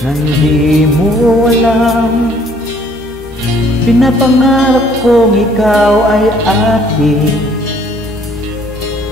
Nang di mo alam. Pinapangarap kong ikaw ay akin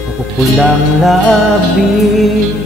Nakukulang labi.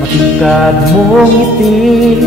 Matingkad mong ngiti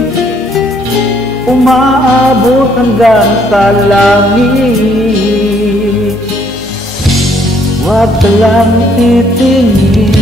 Umaabot hanggang sa langit. Huwag ka lang titingin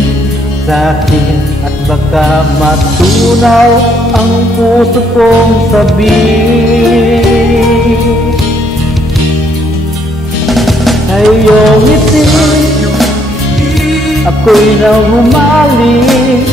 sa akin At baka matunaw ang puso kong sabihin. Sa iyong Ako'y nahumalik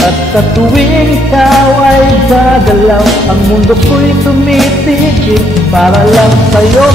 At sa tuwing ikaw ay gagalaw Ang mundo ko'y tumitigil Para lang sa'yo.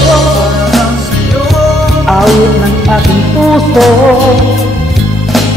Awit ng aking puso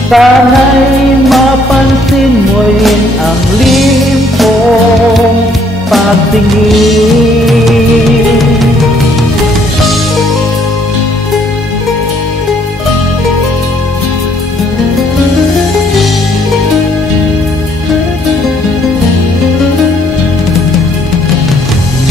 Sana'y mapansin mo rin ang lihim kong pagtingin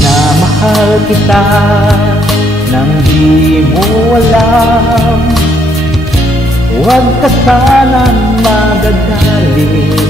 Namahal kita nang di mo alam Huwag ka sanang magagalit.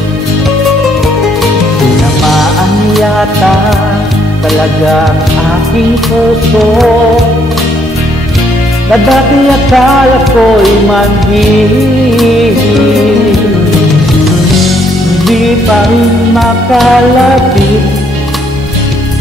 Tinamaan yata talaga ang aking puso. Na dati akala ko'y manhihil. Hindi pa rin makalapit.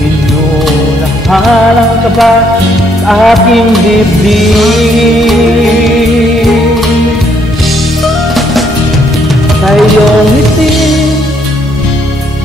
Inunahalang ka ba sa aking dibdib iyong ngiti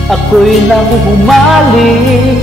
Ako'y nahuhumalik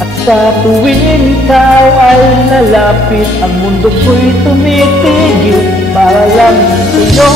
At sa tuwing ikaw ay lalapit Ang mundo ko'y tumitigil Para lang sa'yo.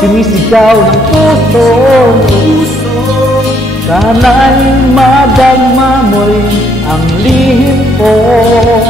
Sumisigaw ng puso Sana'y madagma mo'y ang lihim kong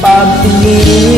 pagtingin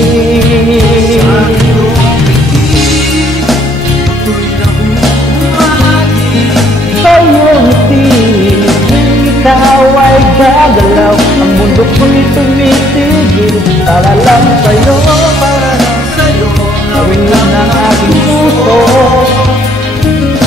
mundo ko'y tumitigil Para lang sa'yo, para lang sa'yo. Gawin lang ang aking puso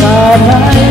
Sana'y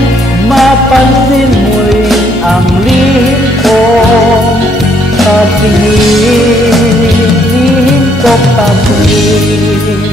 mapansin mo rin ang lihim kong pagtingin Lihim kong pagtingin